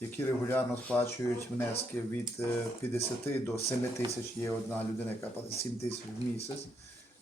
які регулярно сплачують внески від е, 50 до 7 тисяч. Є одна людина, яка платить 7 тисяч в місяць.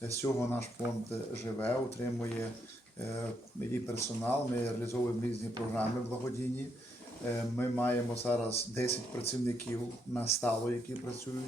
З цього наш фонд живе, утримує е, і персонал. Ми реалізовуємо різні програми благодійні. Е, Ми маємо зараз 10 працівників на стало, які працюють.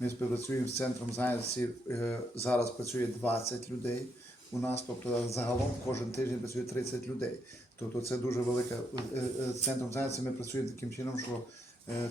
Ми співпрацюємо з центром зайнятості. е, Зараз працює 20 людей у нас, тобто загалом кожен тиждень працює 30 людей. Тобто це дуже велика е, е, центром зайнятості. Ми працюємо таким чином, що е,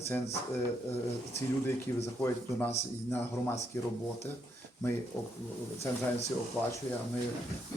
ці люди, які заходять до нас і на громадські роботи, ми центр зайнятості оплачує, а ми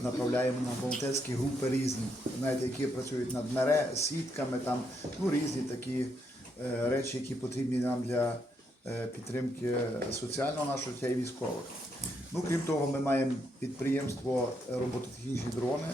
направляємо на волонтерські групи різні, навіть які працюють над мере, сітками, там ну різні такі речі, які потрібні нам для підтримки соціального нашого життя і військових. Ну, крім того, ми маємо підприємство е, робототехнічні дрони.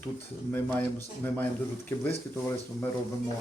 Тут ми маємо ми маємо дуже таке близьке товариство. Ми робимо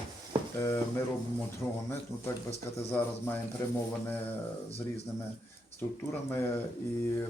е, ми робимо дрони. Ну так би сказати, зараз маємо перемовини з різними структурами і е,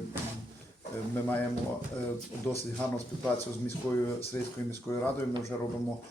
ми маємо е, досить гарну співпрацю з міською Сирійською міською радою. Ми вже робимо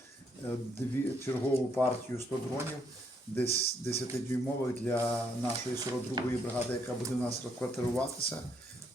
е, дві чергову партію 100 дронів, десь 10-дюймових для нашої 42-ї бригади, яка буде у нас розквартируватися.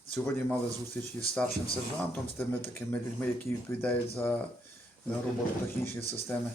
Сьогодні мали зустріч із старшим сержантом, з тими такими людьми, які відповідають за е, роботу технічної системи.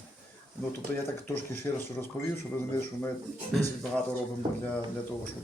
Ну, тобто я так трошки раз розповів, щоб розуміли, що ми досить багато робимо для, для того, щоб,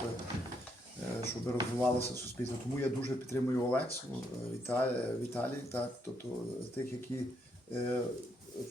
е, щоб розвивалося суспільство. Тому я дуже підтримую Олексу, е, Віталій, Віталій так, тобто тих, які е,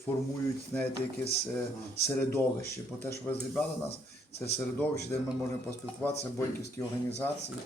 формують знаєте, якесь е, середовище. Бо те, що ви зібрали нас, це середовище, де ми можемо поспілкуватися, бойківські організації,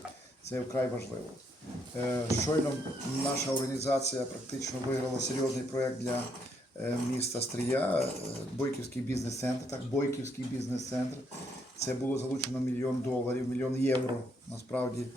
це вкрай важливо. Е, Щойно наша організація практично виграла серйозний проєкт для е, міста Стрия, е, Бойківський бізнес-центр. Так, Бойківський бізнес-центр. Це було залучено мільйон доларів, мільйон євро насправді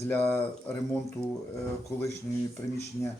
для ремонту колишньої приміщення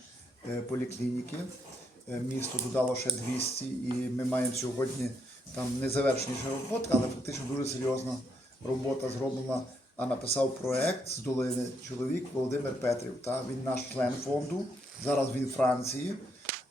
поліклініки. Е, Місто додало ще 200, і ми маємо сьогодні там незавершеніша робота, але фактично дуже серйозна робота зроблена. А написав проект з долини чоловік Володимир Петрів. Та він наш член фонду. Зараз він Франції,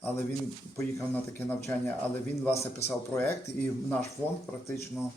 але він поїхав на таке навчання. Але він власне писав проект, і наш фонд практично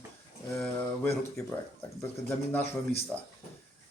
е, виграв такий проект. Так для нашого міста.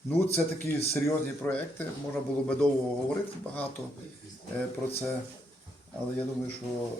Ну, це такі серйозні проекти. Можна було би довго говорити багато е, про це. Але я думаю, що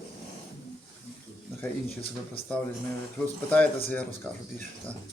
нехай інші себе представлять. Ми, якщо спитаєтеся, я розкажу більше. Так.